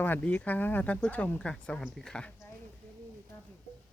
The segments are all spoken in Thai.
สวัสดีค่ะ ท่านผู้ชมค่ะ สวัสดีค่ะ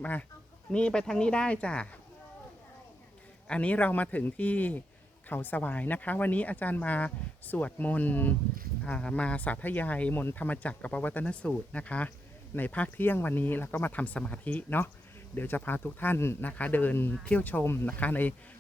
มา นี่ไปทางนี้ได้จ้ะ อันนี้เรามาถึงที่เขาสวายนะคะ วันนี้อาจารย์มาสวดมนต์มาสาธยายมนต์ธรรมจักรกับปวัตนสูตรนะคะ ในภาคเที่ยงวันนี้แล้วก็มาทำสมาธิเนาะเดี๋ยวจะพาทุกท่านนะคะ เดินเที่ยวชมนะคะ ใน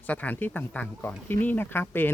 สถานที่ต่างๆ ก่อนที่นี่นะคะ เป็น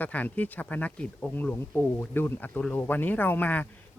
สถานที่ชาพนกิจองค์หลวงปู่ดุลอตุโล วันนี้เรามา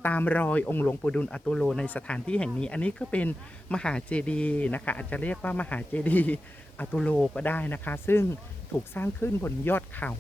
ตามรอยองค์หลวงปู่ดุลอตุโลในสถานที่แห่งนี้ อันนี้ก็เป็นมหาเจดีย์นะคะ อาจจะเรียกว่ามหาเจดีย์อตุโลก็ได้นะคะ ซึ่งถูกสร้างขึ้นบนยอดเขา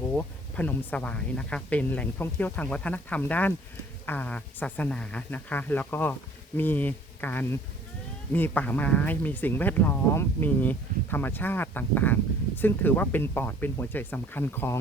พนมสวายนะคะ เป็นแหล่งท่องเที่ยวทางวัฒนธรรมด้านศาสนานะคะ แล้วก็มีการ มีป่าไม้ มีสิ่งแวดล้อม มีธรรมชาติต่างๆ ซึ่งถือว่าเป็นปอดเป็นหัวใจสำคัญของ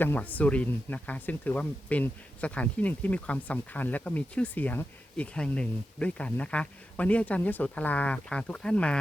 จังหวัดสุรินทร์นะคะ ซึ่งถือว่าเป็นสถานที่หนึ่งที่มีความสำคัญ และก็มีชื่อเสียงอีกแห่งหนึ่งด้วยกันนะคะ วันนี้อาจารย์ยโสธราพาทุกท่านมา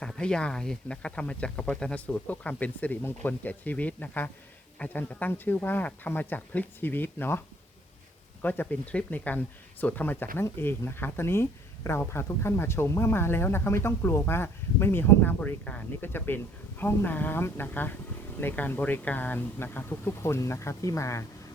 สาธยายนะคะธรรมจักรกับวัฒนสูตรเพื่อความเป็นสิริมงคลแก่ชีวิตนะคะ อาจารย์จะตั้งชื่อว่าธรรมจักรพลิกชีวิตเนาะก็จะเป็นทริปในการสวดธรรมจักรนั่นเองนะคะ ตอนนี้ เราพาทุกท่านมาชมเมื่อมาแล้วนะคะไม่ต้องกลัวว่าไม่มีห้องน้ำบริการนี่ก็จะเป็นห้องน้ำนะคะ ในการบริการนะคะทุกๆคนนะคะที่มา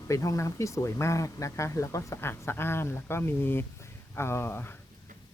เป็นห้องน้ำที่สวยมากนะคะ แล้วก็สะอาดสะอ้านแล้วก็มี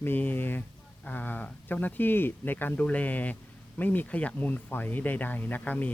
มีเอ่อเจ้าหน้าที่ในการดูแลไม่มีขยะมูลฝอยใด ๆนะคะ มี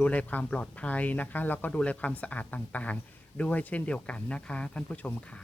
ดูแลความปลอดภัยนะคะ แล้วก็ดูแลความสะอาดต่างๆ ด้วยเช่นเดียวกันนะคะ ท่านผู้ชมค่ะ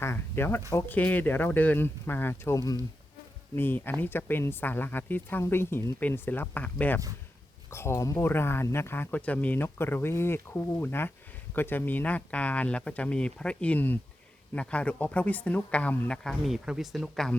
ค่ะ เดี๋ยวโอเค เดี๋ยวเราเดินมาชมนี่อันนี้จะเป็นศาลาที่สร้างด้วยหินเป็นศิลปะแบบขอมโบราณนะคะ ก็จะมีนกกระเวกคู่นะ ก็จะมีหน้าการแล้วก็จะมีพระอินทร์นะคะหรือโอพระวิษณุกรรมนะคะ มีพระวิษณุกรรม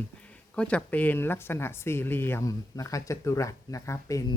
ก็จะเป็นลักษณะสี่เหลี่ยมนะคะจัตุรัสนะคะเป็น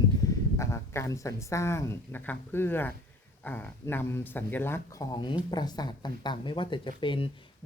การสรรสร้างนะคะเพื่ออนำสัญลักษณ์ของปราสาทต่างๆ ไม่ว่าแต่จะเป็น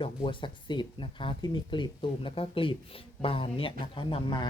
ดอกบัวศักดิ์สิทธิ์นะคะ ที่มีกลีบตูมแล้วก็กลีบบานเนี่ยนะคะนำมา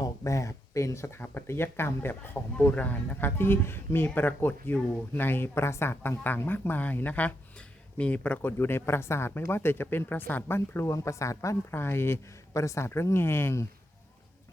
ออกแบบเป็นสถาปัตยกรรมแบบของโบราณนะคะ ที่มีปรากฏอยู่ในปราสาทต่างๆ มากมายนะคะ มีปรากฏอยู่ในปราสาทไม่ว่าแต่จะเป็นปราสาทบ้านพลวง ปราสาทบ้านไพรปราสาทเรื่องแงง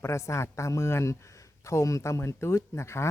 ปราสาทตาเมือนทมตาเมือนตุ๊ดนะคะ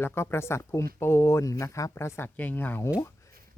แล้วก็ปราสาทภูมิโปนนะคะ ปราสาทยายเหงา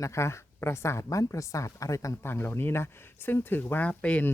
นะคะ ปราสาทบ้านปราสาทอะไรต่างๆ เหล่านี้นะ ซึ่งถือว่าเป็น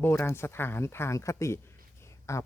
โบราณสถานทางคติ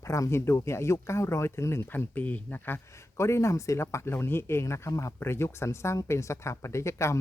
พราหมณ์ฮินดูมีอายุ 900 ถึง 1,000 ปีนะคะ ก็ได้นำศิลปะเหล่านี้เองนะคะ มาประยุกต์สรรสร้างเป็นสถาปัตยกรรม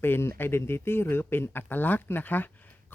เป็น identity หรือเป็นอัตลักษณ์นะคะ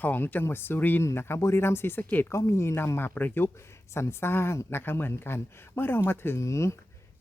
ของจังหวัดสุรินทร์นะคะ บุรีรัมย์ศรีสะเกดก็มีนำมาประยุกต์สรรสร้างนะคะเหมือนกัน เมื่อเรามาถึง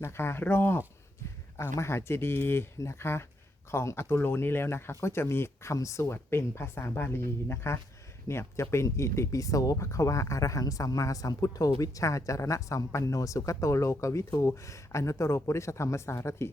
นะคะรอบอมหาเจดีย์นะคะ ของอตุโลนี้แล้วนะคะ ก็จะมีคำสวดเป็นภาษาบาลีนะคะเนี่ยจะเป็นอิติปิโสภควาอารหังสัมมาสัมพุทโธวิชาจารณะสัมปันโนสุขโตโลกวิทูอนุตตโรปุริสธรรมสารถิ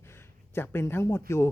จะเป็นทั้งหมดอยู่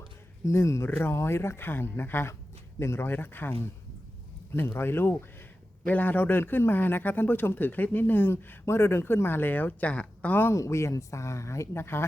100 ระฆังนะคะ 100 ระฆัง 100 ลูก เวลาเราเดินขึ้นมานะคะ ท่านผู้ชมถือเคล็ดนิดนึง เมื่อเราเดินขึ้นมาแล้วจะต้องเวียนซ้ายนะคะ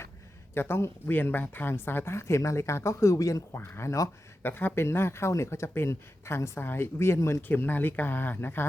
จะต้องเวียนมาทางซ้าย ถ้าเข็มนาฬิกาก็คือเวียนขวาเนาะ แต่ถ้าเป็นหน้าเข้าเนี่ยก็จะเป็นทางซ้ายเวียนเหมือนเข็มนาฬิกานะคะ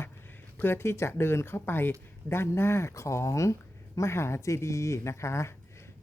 เพื่อที่จะเดินเข้าไปด้านหน้าของมหาเจดีย์นะคะ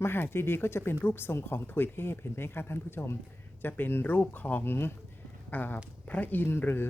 มหาเจดีย์ก็จะเป็นรูปทรงของถวยเทพเห็นไหมคะท่านผู้ชม จะเป็นรูปของอพระอินทร์หรือ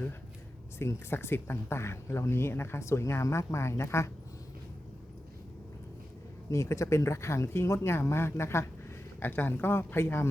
สิ่งศักดิ์สิทธิ์ต่างๆ เหล่านี้นะคะ สวยงามมากมายนะคะ นี่ก็จะเป็นระฆังที่งดงามมากนะคะ อาจารย์ก็พยายาม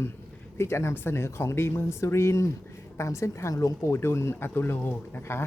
ที่จะนำเสนอของดีเมืองสุรินทร์ตามเส้นทางหลวงปู่ดุลอตุโลนะคะ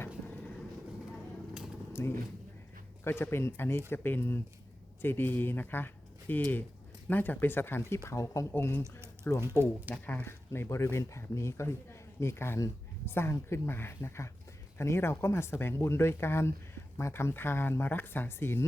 นี่ก็จะเป็นอันนี้จะเป็นเจดีย์นะคะ ที่น่าจะเป็นสถานที่เผาขององค์หลวงปู่นะคะ ในบริเวณแถบนี้ก็มีการสร้างขึ้นมานะคะทีนี้เราก็มาแสวงบุญโดยการมาทำทานมารักษาศีล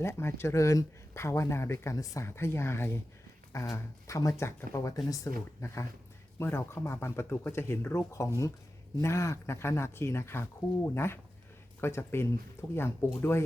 และมาเจริญภาวนาโดยการสาธยาย ธรรมจักรกับปวัตนสูตรนะคะ เมื่อเราเข้ามาบานประตูก็จะเห็นรูปของนาคนะคะ นาคีนาคาคู่นะ ก็จะเป็นทุกอย่างปูด้วย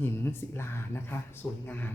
หินศิลานะคะสวยงาม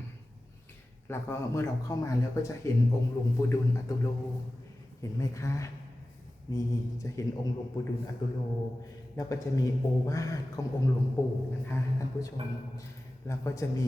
แล้วก็เมื่อเราเข้ามาแล้วก็จะเห็นองค์หลวงปู่ดุลอตุโล เห็นไหมคะนี่จะเห็นองค์หลวงปู่ดุลอตุโล แล้วก็จะมีโอวาทขององค์หลวงปู่นะคะท่านผู้ชม แล้วก็จะมี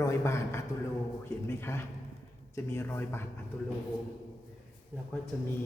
รอยบาทอตุโลเห็นไหมคะ จะมีรอยบาทอตุโล แล้วก็จะมี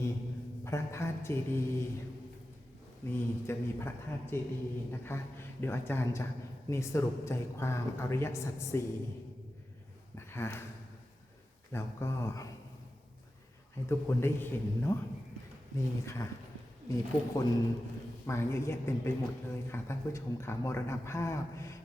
พระธาตุเจดีย์นี่จะมีพระธาตุเจดีย์นะคะ เดี๋ยวอาจารย์จะนี่สรุปใจความอริยสัจสี่นะคะ แล้วก็ให้ทุกคนได้เห็นเนาะนี่ค่ะ มีผู้คนมาเยอะแยะเต็มไปหมดเลยค่ะท่านผู้ชมค่ะมรณภาพ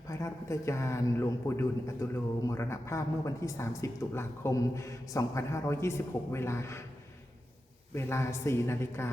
ระราชพุทธจารย์หลวงปู่ดุลอตุโลมรณภาพเมื่อวันที่ 30 ตุลาคม 2526 เวลาเวลา 4 นาฬิกา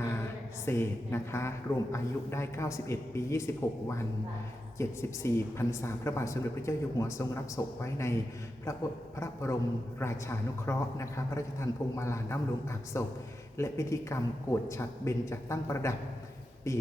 เศษนะคะ รวมอายุได้ 91 ปี 26 วัน 74พรรษาพระบาทสมเด็จพระเจ้าอยู่หัวทรงรับศพไว้ในพระบพระบรมราชานุเคราะห์นะคะ พระราชทานพวงมาลาน้ำหลวงอาบศพ และพิธีกรรมโกรธฉัดเบญจตั้งประดับปี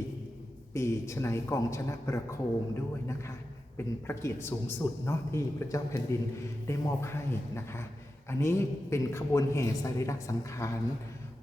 ปีชนัยกองชนะประโคมด้วยนะคะ เป็นพระเกียรติสูงสุดเนาะที่พระเจ้าแผ่นดินได้มอบให้นะคะ อันนี้เป็นขบวนแห่สรีระสังขาร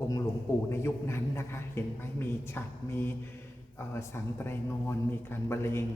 องค์หลวงปู่ในยุคนั้นนะคะ เห็นไหมมีฉัดมีสังแตรงอนมีการบรรเลง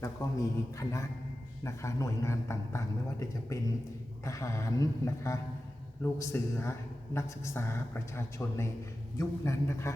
แล้วก็มีคณะนะคะหน่วยงานต่างๆ ไม่ว่าจะเป็นทหารนะคะ ลูกเสือนักศึกษาประชาชนในยุคนั้นนะคะ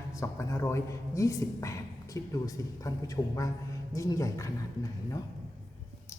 2528 คิดดูสิท่านผู้ชมว่ายิ่งใหญ่ขนาดไหนเนาะ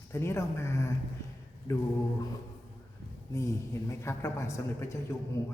ทีนี้เรามาดูนี่เห็นไหมครับพระบาทสมเด็จพระเจ้าอยู่หัว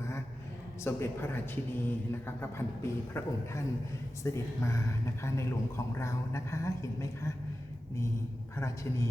สมเด็จพระราชินีนะคะพระพันปีพระองค์ท่านเสด็จมานะคะในหลวงของเรานะคะเห็นไหมคะนี่พระราชินี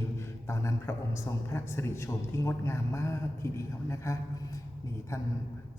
ตอนนั้นพระองค์ทรงพระสิริโฉมที่งดงามมากทีเดียวนะคะนี่ท่าน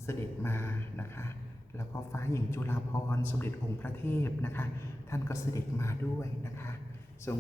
เสด็จมานะคะแล้วก็ฟ้าหญิงจุฬาภรณ์สมเด็จองค์พระเทพนะคะ ท่านก็เสด็จมาด้วยนะคะ ทรง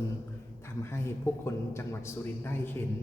ทำให้ผู้คนจังหวัดสุรินทร์ได้เห็น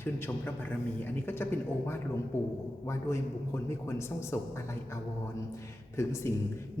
ชื่นชมพระบารมี อันนี้ก็จะเป็นโอวาทหลวงปู่ว่าด้วยบุคคลไม่ควรเศร้าโศกอะไรอาวรณ์ถึงสิ่ง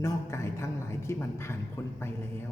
นอกกายทั้งหลายที่มันผ่านพ้นไปแล้ว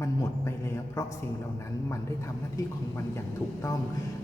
มันหมดไปแล้ว เพราะสิ่งเหล่านั้นมันได้ทำหน้าที่ของมันอย่างถูกต้อง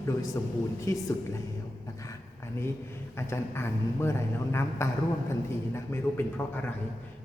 โดยสมบูรณ์ที่สุดแล้วนะคะ อันนี้อาจารย์อ่านเมื่อไหร่แล้วน้ำตาร่วงทันทีนะไม่รู้เป็นเพราะอะไร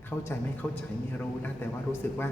เข้าใจไม่เข้าใจไม่รู้นะแต่ว่ารู้สึกว่า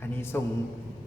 อันนี้ทรง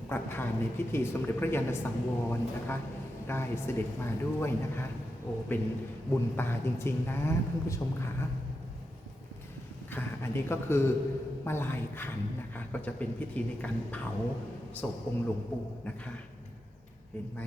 ประทานในพิธีสมเด็จพระยาณสังวรนะคะ ได้เสด็จมาด้วยนะคะ โอ้เป็นบุญตาจริง ๆ นะท่านผู้ชมค่ะค่ะ อันนี้ก็คือมาลายขันนะคะ ก็จะเป็นพิธีในการเผาศพองค์หลวงปู่นะคะ เห็นไหม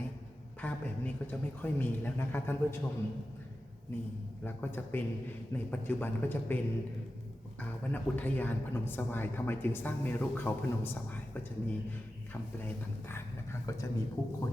ภาพแบบนี้ก็จะไม่ค่อยมีแล้วนะคะ ท่านผู้ชมนี่แล้วก็จะเป็นในปัจจุบันก็จะเป็นอ่าวนอุทยานพนมสวายทำไมจึงสร้างเมรุเขาพนมสวายก็จะมี คำแปลต่างๆนะคะ ก็จะมีผู้คน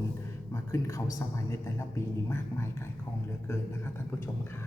มาขึ้นเขาสวายในแต่ละปีนี่มากมายกายกองเหลือเกินนะคะท่านผู้ชมค่ะ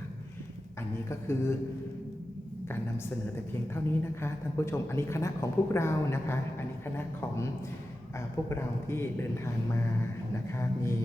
อันนี้ก็คือการนำเสนอแต่เพียงเท่านี้นะคะท่านผู้ชม อันนี้คณะของพวกเรานะคะ อันนี้คณะของอพวกเราที่เดินทางมานะคะ มี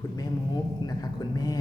คุณแม่มุกนะคะคุณแม่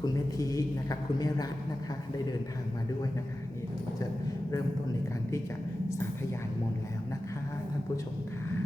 คุณแม่ทีนะคะคุณแม่รัตน์นะคะ ได้เดินทางมาด้วยนะคะนี่เราจะเริ่มต้นในการที่จะสาธยายมนต์แล้วนะคะ ท่านผู้ชมค่ะ